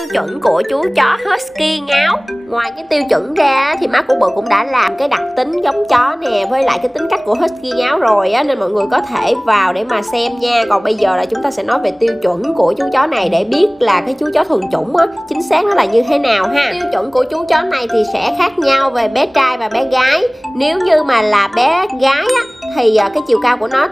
tiêu chuẩn của chú chó Husky ngáo. Ngoài cái tiêu chuẩn ra thì má của bự cũng đã làm cái đặc tính giống chó nè, Với lại cái tính cách của Husky ngáo rồi á, Nên mọi người có thể vào để mà xem nha. Còn bây giờ là chúng ta sẽ nói về tiêu chuẩn của chú chó này Để biết là cái chú chó thuần chủng á, Chính xác nó là như thế nào ha. Tiêu chuẩn của chú chó này thì sẽ khác nhau về bé trai và bé gái. Nếu như mà là bé gái á thì à, cái chiều cao của nó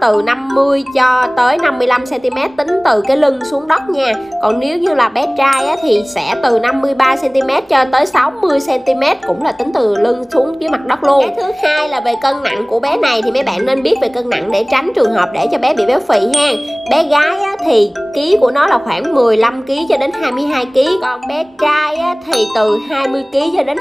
từ 50 cho tới 55 cm tính từ cái lưng xuống đất nha. Còn nếu như là bé trai á, thì sẽ từ 53 cm cho tới 60 cm cũng là tính từ lưng xuống dưới mặt đất luôn. Cái thứ hai là về cân nặng của bé này thì mấy bạn nên biết về cân nặng để tránh trường hợp để cho bé bị béo phì ha. Bé gái á, thì ký của nó là khoảng 15 kg cho đến 22 kg còn bé trai á, thì từ 20 kg cho đến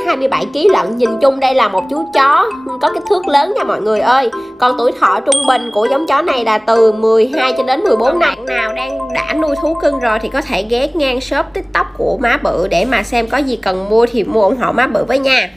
27 kg lận. Nhìn chung đây là một chú chó có kích thước lớn nha mọi người ơi. Còn tụi tuổi thọ trung bình của giống chó này là từ 12 cho đến 14 năm bạn nào đang đã nuôi thú cưng rồi thì có thể ghé ngang shop tiktok của má bự để mà xem có gì cần mua thì mua ủng hộ má bự với nha